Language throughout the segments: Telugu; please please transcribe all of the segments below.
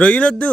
రొయ్యలొద్దు.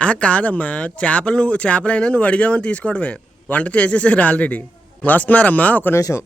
ఆ కాదమ్మా చేపలు నువ్వు చేపలైనా నువ్వు అడిగామని తీసుకోవడమే. వంట చేసేసారు ఆల్రెడీ. వస్తున్నారమ్మా ఒక నిమిషం.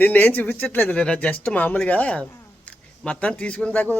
నిన్నేం చూపించట్లేదు లేరా జస్ట్ మామూలుగా మొత్తం తీసుకున్న దాకా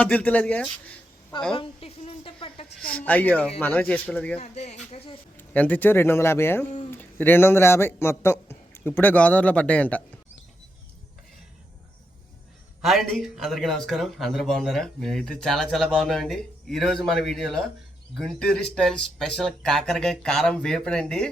వదులుతలేదుగా. అయ్యో మనమే చేసుకోలేదుగా. అదే ఇంకా చేసి ఎంత ఇచ్చావు? రెండు వందల యాభైయా రెండు వందల యాభై మొత్తం. ఇప్పుడే గోదావరిలో పడ్డాయంట. హాయ్ అండి అందరికీ నమస్కారం. అందరూ బాగున్నారా? మేమైతే చాలా చాలా బాగున్నామండి. ఈరోజు మన వీడియోలో గుంటూరు స్టైల్ స్పెషల్ కాకరకాయ కారం వేపుడండి.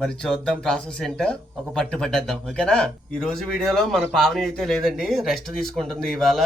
మరి చూద్దాం ప్రాసెస్ ఏంటో ఒక పట్టు పట్టేద్దాం ఓకేనా? ఈ రోజు వీడియోలో మన పావని అయితే లేదండి రెస్ట్ తీసుకుంటుంది ఇవాళ.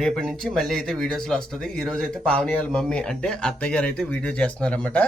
రేపటి నుంచి మళ్ళీ అయితే వీడియోస్లో వస్తుంది. ఈ రోజు అయితే పావని వాళ్ళ మమ్మీ అంటే అత్తయ్య గారు అయితే వీడియో చేస్తున్నారన్నమాట.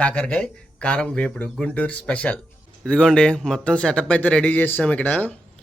కాకరకాయ కారం వేపుడు గుంటూరు స్పెషల్ ఇదిగోండి మొత్తం సెటప్ అయితే రెడీ చేసాం ఇక్కడ.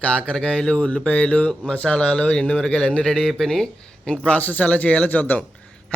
కాకరకాయలు ఉల్లిపాయలు మసాలాలు ఎండుమిరకాయలు అన్నీ రెడీ అయిపోయినాయి. ఇంక ప్రాసెస్ ఎలా చేయాలో చూద్దాం.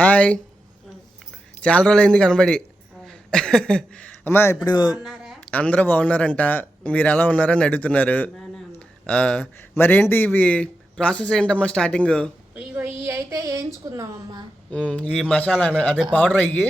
హాయ్ చాలా రోజులు అయింది కనబడి అమ్మా ఇప్పుడు అందరూ బాగున్నారంట. మీరు ఎలా ఉన్నారని అడుగుతున్నారు. మరేంటి ఇవి ప్రాసెస్ ఏంటమ్మా స్టార్టింగ్? ఇగో ఈ అయితే వేయించుకుందామమ్మా. ఉమ్, ఈ మసాలా అదే పౌడర్ అయ్యి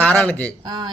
కారానికి.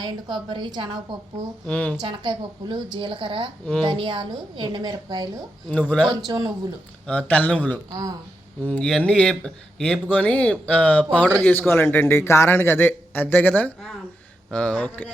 ఎండు కొబ్బరి శనగపప్పు ఉమ్, శనక్కాయ పప్పులు జీలకర్ర ధనియాలు ఎండుమిరపకాయలు నువ్వుల? కొంచెం నువ్వులు. తెల్ల నువ్వులు. ఇవన్నీ ఏప్ వేపుకొని ఆ, పౌడర్ చేసుకోవాలంటండి. కారానికి అదే అదే కదా? ఓకే.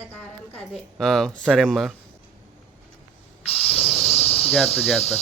సరే అమ్మా. జాగ్రత్త జాగ్రత్త.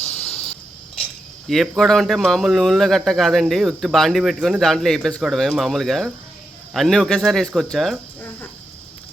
వేపుకోవడం అంటే మామూలు నూనెలో గట్ట కాదండి. ఉత్తి బాండి పెట్టుకొని దాంట్లో వేపేసుకోవడమే మామూలుగా. అన్నీ ఒకేసారి వేసుకోవచ్చా.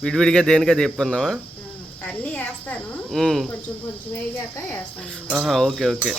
విడివిడిగా దేనికది వేపుకుందామా ఆ, అన్నీ వేస్తాను. ఉమ్, కొంచెం కొంచెం వేగాక వేస్తాను. ఆహా ఓకే ఓకే.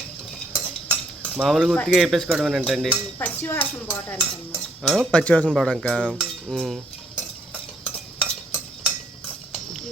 మామూలుగా ఉత్తిగా వేపేసుకోవడమేనంటండి పచ్చి వాసన పోవటానికమ్మా. ఆ, పచ్చివాసన పడక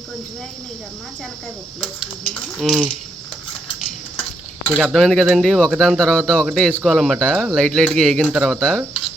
పప్పులు వేసుకుంటున్నా. మీకు అర్థమైంది కదండి? ఒకదాని తర్వాత ఒకటే వేసుకోవాలన్నమాట. లైట్ లైట్గా వేగిన తర్వాత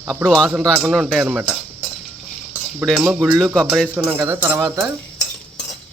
అప్పుడు వాసన రాకుండా ఉంటాయన్నమాట. ఇప్పుడేమో గుళ్ళు కొబ్బరి వేసుకున్నాం కదా తర్వాత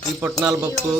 ఈ పుట్నాల పప్పు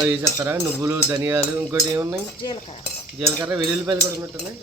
వేసేస్తారా నువ్వులు ధనియాలు ఇంకోటి ఏమున్నాయి? జీలకర్ర. జీలకర్ర వెల్లుల్లిపాయలు కూడా ఉన్నట్టున్నాయి?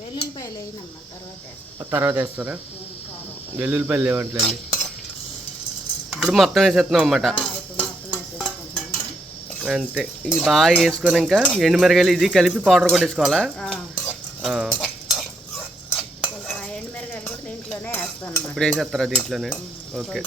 తర్వాత వేస్తారా? వెల్లుల్లిపాయలు లేవంట్లేండి. ఇప్పుడు మొత్తం వేసేస్తున్నాం అన్నమాట ఆ, ఇప్పుడు మొత్తం వేసేసుకుంటున్నాను అంతే. ఇది బాగా వేసుకొని ఇంకా ఎండుమిరగాయలు ఇది కలిపి పౌడర్ కొట్టేసుకోవాలా కూడా అన్నమాట. ఇప్పుడు వేసేస్తారా దీంట్లోనే? ఓకే.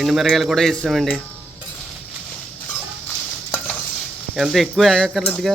ఎండుమిరగాయలు కూడా వేస్తామండి. ఎంత ఎక్కువ ఊరికే.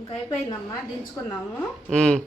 ఇంకా అయిపోయిందమ్మా దించుకుందాము. ఉమ్,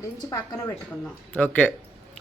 దించి పక్కన పెట్టుకుందాం. ఓకే.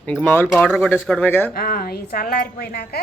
ఇంక మామూలు పౌడర్ కొట్టేసుకోవడమేగా? ఆ, ఈ చల్లారిపోయినాక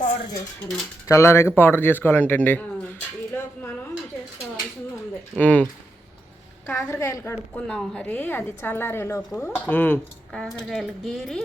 పౌడర్ చేసుకుందాం. చల్లారాక పౌడర్ చేసుకోవాలంటండి. ఈలోపు మనం చేసుకోవాల్సింది ఉంది. కాకరకాయలు కడుక్కుందాం హరి అది చల్లారేలోపు కాకరకాయలు గీరి.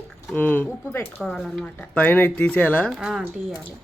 ఉప్పు పెట్టుకోవాలన్నమాట. పైన తీసేయాలా? తీయాలి.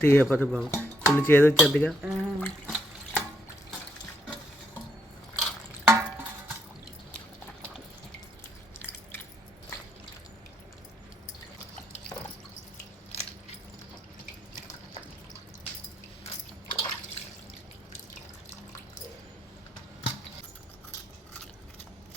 తీయకపోతే బాబు చేదొచ్చేద్దిగా.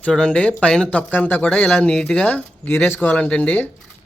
చూడండి పైన తొక్క అంతా కూడా ఇలా నీట్గా గీరేసుకోవాలంటండి.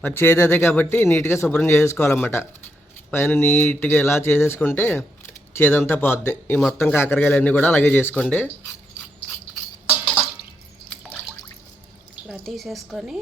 మరి చేదు అదే కాబట్టి నీట్గా శుభ్రం చేసేసుకోవాలన్నమాట. పైన నీట్గా ఇలా చేసేసుకుంటే చేదంతా పోద్ది. ఈ మొత్తం కాకరకాయలు అన్నీ కూడా అలాగే చేసుకోండి. తీసేసుకొని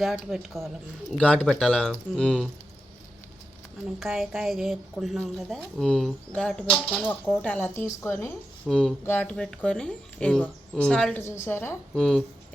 ఘాటు పెట్టుకోవాలమ్మా ఘాటు పెట్టాలా? మనం కాయ కాయ చేసుకుంటున్నాం కదా. ఘాటు పెట్టుకొని ఒక్కొక్కటి అలా తీసుకొని ఘాటు పెట్టుకొని ఇగో సాల్ట్ చూసారా?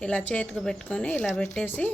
ఇలా చేతికి పెట్టుకొని ఇలా పెట్టేసి.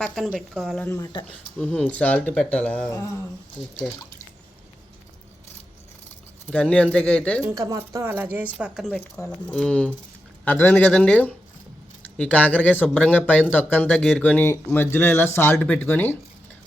పక్కన పెట్టుకోవాలన్నమాట. సాల్ట్ పెట్టాలా? ఆ, ఓకే. ఇంకా అన్నీ అంతేగా అయితే? ఇంకా మొత్తం అలా చేసి పక్కన పెట్టుకోవాలమ్మా అర్థమైంది కదండి? ఈ కాకరకాయ శుభ్రంగా పైన తొక్కంతా గీరుకొని మధ్యలో ఇలా సాల్ట్ పెట్టుకొని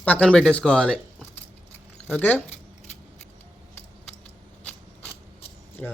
పక్కన పెట్టేసుకోవాలి. ఓకే?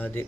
అది.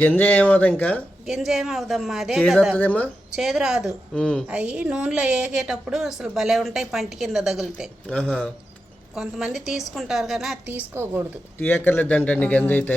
గింజ ఏమవుతుంది ఇంకా? గింజ ఏమవుదమ్మా? అదే చేదు రాదు. అవి నూనెలో వేగేటప్పుడు అసలు భలే ఉంటాయి పంటి కింద తగులుతాయి కొంతమంది తీసుకుంటారు కానీ అది తీసుకోకూడదు. తీయక్కర్లేదంటండి గింజ అయితే.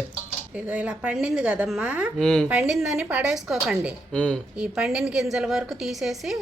ఇదో ఇలా పండింది కదమ్మా. పండిందని పడేసుకోకండి. ఈ పండిన గింజల వరకు తీసేసి.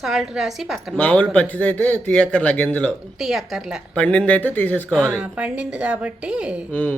సాల్ట్ రాసి పక్కన మామూలు పచ్చిది అయితే తీయక్కర్లా గింజలో? టీ అక్కర్లా పండింది అయితే తీసేసుకోవాలి పండింది కాబట్టి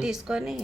తీసుకొని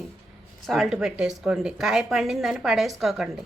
సాల్ట్ పెట్టేసుకోండి. కాయ పండిందని పడేసుకోకండి.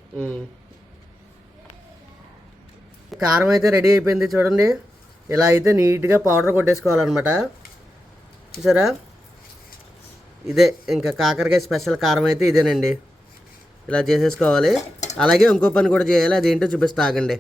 కారం అయితే రెడీ అయిపోయింది చూడండి. ఇలా అయితే నీట్గా పౌడర్ కొట్టేసుకోవాలన్నమాట. చూసారా? ఇదే ఇంకా కాకరకాయ స్పెషల్ కారం అయితే ఇదేనండి. ఇలా చేసేసుకోవాలి. అలాగే ఇంకో పని కూడా చేయాలి. అదేంటో చూపిస్తా ఆగండి.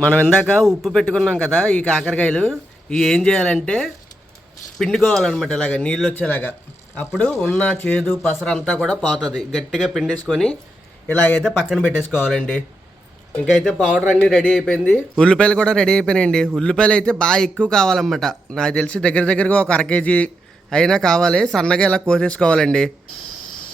మనం ఇందాక ఉప్పు పెట్టుకున్నాం కదా ఈ కాకరకాయలు ఇవి ఏం చేయాలంటే పిండుకోవాలన్నమాట ఇలాగ నీళ్ళు వచ్చేలాగా. అప్పుడు ఉన్న చేదు పసరంతా కూడా పోతుంది. గట్టిగా పిండేసుకొని ఇలాగైతే పక్కన పెట్టేసుకోవాలండి. ఇంకైతే పౌడర్ అన్నీ రెడీ అయిపోయింది. ఉల్లిపాయలు కూడా రెడీ అయిపోయినాయండి. ఉల్లిపాయలు అయితే బాగా ఎక్కువ కావాలన్నమాట. నాకు తెలిసి దగ్గర దగ్గరగా ఒక అర కేజీ అయినా కావాలి. సన్నగా ఇలా కోసేసుకోవాలండి.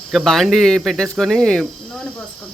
ఇంకా బాండి పెట్టేసుకొని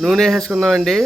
నూనె వేసేసుకుందామండి.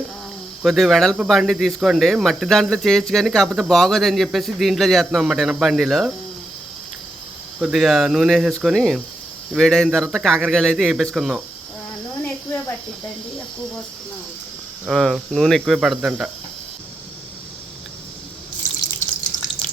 కొద్దిగా వెడల్పు బండి తీసుకోండి. మట్టి దాంట్లో చేయొచ్చు కానీ కాకపోతే బాగోదని చెప్పేసి దీంట్లో చేస్తున్నాం అన్నమాట ఎనబండిలో కొద్దిగా నూనె వేసేసుకొని వేడైన తర్వాత కాకరకాయలు అయితే వేపేసుకుందాం. నూనె ఎక్కువే పట్టిద్దండి ఎక్కువ నూనె ఎక్కువే పడుతుందంట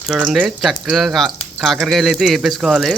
చూడండి చక్కగా కా కాకరకాయలు అయితే వేపేసుకోవాలి.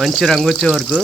మంచి రంగు వచ్చే వరకు.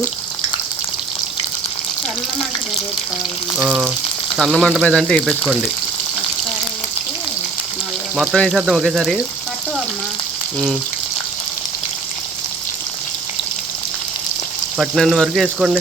సన్న మంట మీద అంటే వేపేసుకోండి. మొత్తం వేసేద్దాం ఒకేసారి. పట్టినన్ని వరకు వేసుకోండి.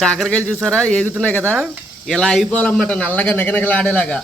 కాకరకాయలు చూసారా? ఏగుతున్నాయి కదా? ఇలా అయిపోవాలన్నమాట నల్లగా నిగనిగలాడేలాగా.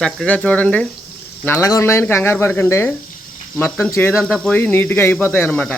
చక్కగా చూడండి. నల్లగా ఉన్నాయని కంగారు పడకండి. మొత్తం చేదంతా పోయి నీట్గా అయిపోతాయి అన్నమాట.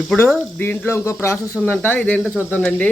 ఇప్పుడు దీంట్లో ఇంకో ప్రాసెస్ ఉందంట ఇదేంటో చూద్దామండి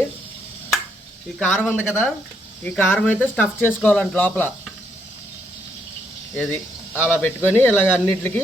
ఈ కారం ఉంది కదా ఈ కారం అయితే స్టఫ్ చేసుకోవాలంట లోపల. ఇది అలా పెట్టుకొని ఇలాగ అన్నిటికి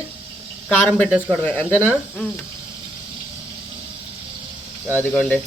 కారం పెట్టేసుకోవడమే అంతేనా. అదిగోండి.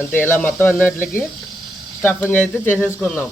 అంతే ఇలా మొత్తం అన్నిటికి స్టఫింగ్ అయితే చేసేసుకుందాం.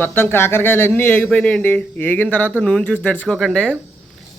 మొత్తం కాకరకాయలు అన్నీ ఏగిపోయినాయండి. ఏగిన తర్వాత నూనె చూసి దడుచుకోకండి.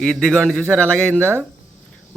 ఇదిగోండి చూసారు ఎలాగైందో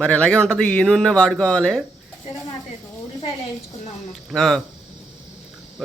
మరి ఎలాగే ఉంటుంది ఈ నూనె వాడుకోవాలి.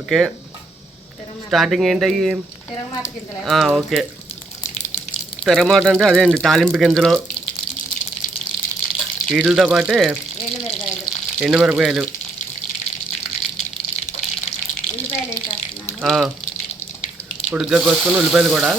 ఓకే. స్టార్టింగ్ ఏంటయ్యి ఓకే. తెరమాట అంటే అదే అండి తాలింపు గింజలు. వీటితో పాటే ఎండుమిరపకాయలు. పొడుగ్గా కోసుకొని ఉల్లిపాయలు కూడా.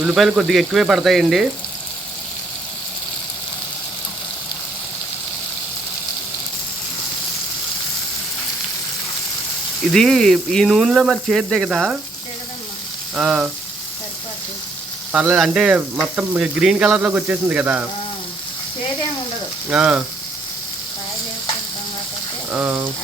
ఉల్లిపాయలు కొద్దిగా ఎక్కువే పడతాయండి. ఇది ఈ నూనెలో మరి చేద్దే కదా పర్లేదు అంటే మొత్తం గ్రీన్ కలర్లోకి వచ్చేసింది కదా?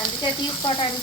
అందుకే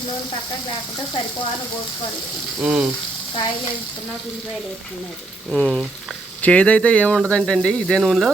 నూనె పక్కన లేకుండా సరిపోవాలి పోసుకోవాలి. కాయలు వేసుకున్నా ఉల్లిపాయలు వేసుకున్నది. చేదైతే ఏముండదంటే అండి ఇదే నూనెలో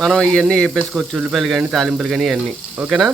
మనం ఇవన్నీ వేపేసుకోవచ్చు. ఉల్లిపాయలు కానీ తాలింపులు కానీ ఇవన్నీ ఓకేనా?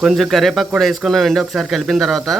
కొంచెం కరివేపాకు కూడా వేసుకున్నామండి ఒకసారి కలిపిన తర్వాత.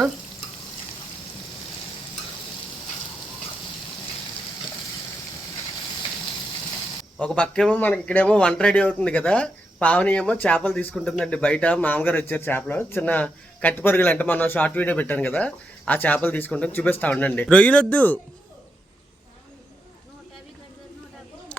ఒక పక్కేమో మనకి ఇక్కడేమో వంట రెడీ అవుతుంది కదా. పావని ఏమో చేపలు తీసుకుంటుందండి. బయట మామగారు వచ్చారు చేపలు. చిన్న కట్టిపరుగులు అంటే మనం షార్ట్ వీడియో పెట్టాను కదా. ఆ చేపలు తీసుకుంటాం. చూపిస్తా ఉండండి. రొయ్యలొద్దు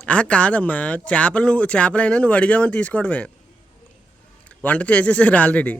ఆ కాదమ్మా. చేపలు నువ్వు చేపలైనా నువ్వు అడిగామని తీసుకోవడమే. వంట చేసేసారు ఆల్రెడీ.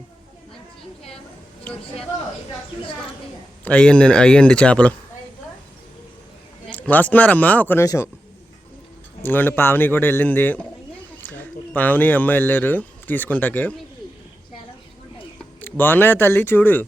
అయ్యండి అయ్యండి చేపలు. వస్తున్నారమ్మా ఒక నిమిషం. ఇంకోండి పావని కూడా వెళ్ళింది. పావని అమ్మ వెళ్ళారు తీసుకుంటాకే. బాగున్నాయా తల్లి? చూడు.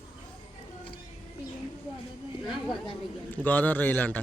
గోదావరి రొయ్యలు అంట.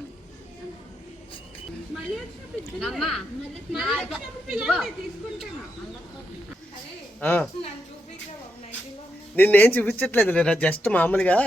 నిన్నేం చూపించట్లేదు లేదా జస్ట్ మామూలుగా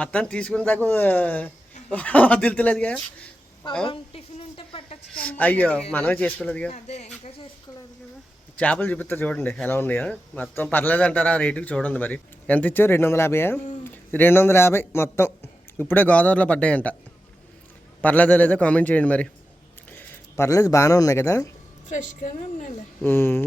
మొత్తం తీసుకున్న దాకా వదులుతలేదుగా. పవన్ టిఫిన్ ఉంటే పెట్టచ్చు కదా అయ్యో మనమే చేసుకోలేదుగా. అదే ఇంకా చేసుకోలేదు కదా. చేపలు చూపిస్తా చూడండి ఎలా ఉన్నాయో. మొత్తం పర్లేదు అంటారా రేటుకి చూడండి మరి. ఎంత ఇచ్చావు? రెండు వందల యాభైయా రెండు వందల యాభై మొత్తం. ఇప్పుడే గోదావరిలో పడ్డాయంట. పర్లేదో లేదో కామెంట్ చేయండి మరి. పర్లేదు బాగానే ఉన్నాయి కదా? ఉన్నాయి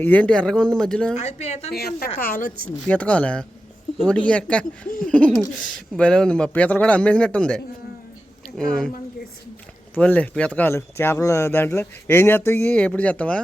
ఇదేంటి ఎర్రగా ఉంది మధ్యలో? కాలు వచ్చింది పీత కావాలా ఓడికి ఎక్క భలే ఉంది మా పీతలు కూడా అమ్మేసినట్టుంది. పోన్లే పీతకాలు చేపల దాంట్లో ఏం చేస్తావు ఎప్పుడు చేస్తావా?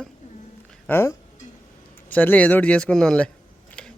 ఆ? సర్లే ఏదో ఒకటి చేసుకుందాంలే.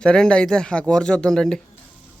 సరే అండి అయితే ఆ కూర చూద్దాం రండి.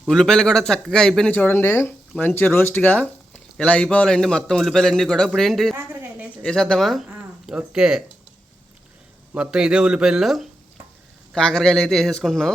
ఉల్లిపాయలు కూడా చక్కగా అయిపోయినాయి చూడండి. మంచి రోస్ట్గా ఇలా అయిపోవాలండి మొత్తం ఉల్లిపాయలు అన్నీ కూడా ఇప్పుడు ఏంటి వేసేద్దామా? ఓకే. మొత్తం ఇదే ఉల్లిపాయల్లో కాకరకాయలు అయితే వేసేసుకుంటున్నాం.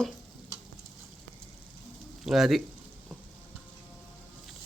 అది.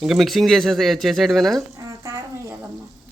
ఇంకా మిక్సింగ్ చేసే చేసేయడమేనా ఆ,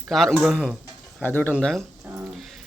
కారం ఓహో, అదొకటి ఉందా?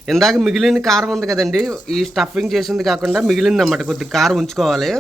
ఇందాక మిగిలిన కారం ఉంది కదండి ఈ స్టఫింగ్ చేసింది కాకుండా మిగిలింది అన్నమాట కొద్ది కారం ఉంచుకోవాలి.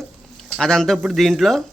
అదంతా ఇప్పుడు దీంట్లో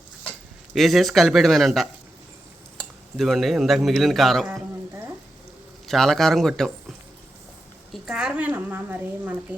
వేసేసి కలిపేయడమేనంట. ఇదిగోండి ఇందాక మిగిలిన కారం. చాలా కారం కొట్టాం. ఈ కారమేనమ్మా మరి మనకి.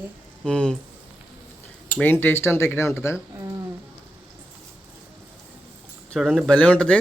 మెయిన్ టేస్ట్ అంతా ఇక్కడే ఉంటుందా? చూడండి భలే ఉంటుంది.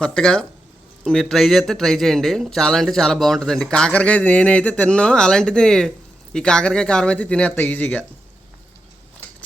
కొత్తగా మీరు ట్రై చేస్తే ట్రై చేయండి. చాలా అంటే చాలా బాగుంటుందండి. కాకరకాయ నేనైతే తిన్నాను అలాంటిది ఈ కాకరకాయ కారం అయితే తినేస్తా ఈజీగా.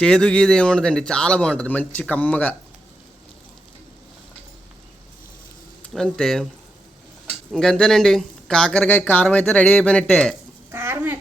చేదు గీదు ఏముండదండి చాలా బాగుంటుంది. మంచి కమ్మగా. అంతే. ఇంకంతేనండి. కాకరకాయ కారం అయితే రెడీ అయిపోయినట్టే.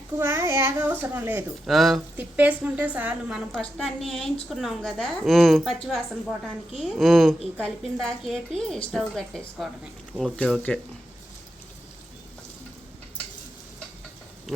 ఎక్కువ ఏగ అవసరం లేదు. ఆ, తిప్పేసుకుంటే చాలు. మనం ఫస్ట్ అన్ని వేయించుకున్నాం కదా పచ్చివాసన పోవటానికి. ఉమ్. ఈ కలిపిన దాకేపి స్టవ్ కట్టేసుకోవడమే ఓకే ఓకే.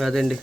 అదండి.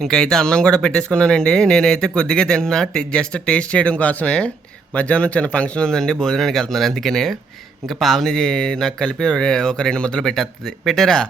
ఇంకైతే అన్నం కూడా పెట్టేసుకున్నానండి. నేనైతే కొద్దిగా తింటున్నా. జస్ట్ టేస్ట్ చేయడం కోసమే. మధ్యాహ్నం చిన్న ఫంక్షన్ ఉందండి భోజనానికి వెళ్తున్నాను అందుకనే. ఇంకా పావని చే- నాకు కలిపి ఒక రెండు ముద్దలు పెట్టేస్తుంది పెట్టారా?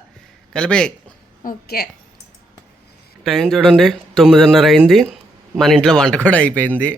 కలిపి ఓకే. టైం చూడండి తొమ్మిదిన్నర అయింది. మన ఇంట్లో వంట కూడా అయిపోయింది.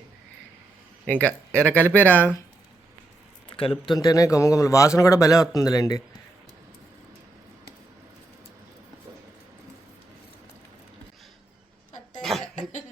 ఇంకా ఎరా కలిపారా. కలుపుతుంటేనే గుమ్మగుమ్మలు వాసన కూడా భలే వస్తుందిలేండి.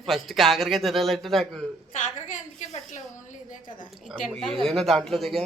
ఫస్ట్ కాకరకాయ తినాలంటే నాకు కాకరకాయ ఎందుకే పెట్టలే? ఓన్లీ ఇదే కదా. ఇది ఏదైనా దాంట్లో దిగా.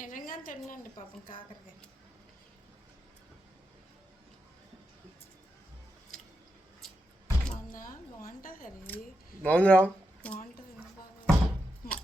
నిజంగా తినండి పాపం కాకరకాయ. బాగుంటుంది అది బాగుందిరా? బాగుంటుంది.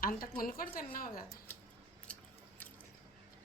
అంతకు ముందు కూడా తిన్నావు కదా.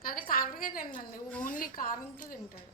కానీ కాకరకాయ తినండి ఓన్లీ కారంతో తింటాడు.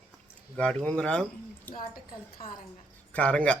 ఘాటుగా ఉందిరా ఘాటు కాదు కారంగా. కారంగా.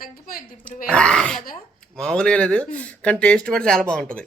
తగ్గిపోయింది ఇప్పుడు వేరే కదా. మామూలుగా లేదు కానీ టేస్ట్ కూడా చాలా బాగుంటుంది.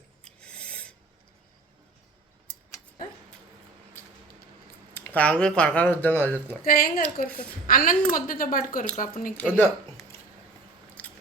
కాకరకాయ పడకాలు వద్దని ఆలోచిస్తున్నా ఇంకా ఏం కాదు కొరుకు. అన్నం ముద్దతో పాటు కొరుకు. అప్పుడు నీకు వద్దు.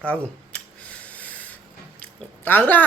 తాగు. తాగురా.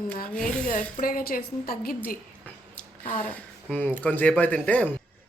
ఉందా? వేడిగా ఇప్పుడేగా చేసింది తగ్గిద్ది. కారం. కొంచెంసేపు అయితే తింటే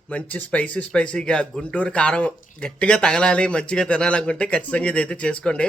మంచి స్పైసీ స్పైసీగా గుంటూరు కారం గట్టిగా తగలాలి మంచిగా తినాలనుకుంటే ఖచ్చితంగా ఇదైతే చేసుకోండి.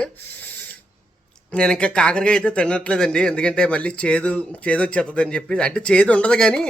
నేను ఇంకా కాకరకాయ అయితే తినట్లేదండి. ఎందుకంటే మళ్ళీ చేదు చేదు వచ్చేస్తుందని చెప్పి అంటే చేదు ఉండదు కానీ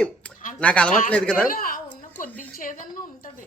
నాకు అలవాట్లేదు కదా.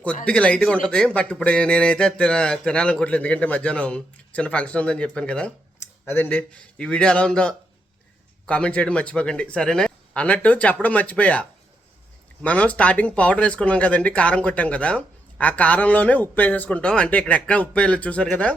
కొద్దిగా లైట్గా ఉంటుంది బట్ ఇప్పుడు నేనైతే తిన తినాలనుకోవట్లేదు ఎందుకంటే మధ్యాహ్నం చిన్న ఫంక్షన్ ఉందని చెప్పాను కదా. అదండి ఈ వీడియో ఎలా ఉందో కామెంట్ చేయడం మర్చిపోకండి. సరేనా? అన్నట్టు చెప్పడం మర్చిపోయా. మనం స్టార్టింగ్ పౌడర్ వేసుకున్నాం కదండి కారం కొట్టాం కదా. ఆ కారంలోనే ఉప్పు వేసేసుకుంటాం. అంటే ఇక్కడ ఎక్కడ ఉప్పు వేయలేదు చూసారు కదా?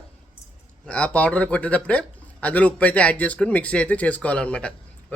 ఆ పౌడర్ కొట్టేటప్పుడే అందులో ఉప్పు అయితే యాడ్ చేసుకుని మిక్సీ అయితే చేసుకోవాలన్నమాట.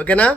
ఓకేనా?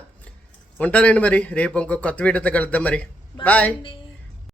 ఉంటానండి మరి. రేపు ఇంకో కొత్త వీడియోతో కలుద్దాం మరి. బాయ్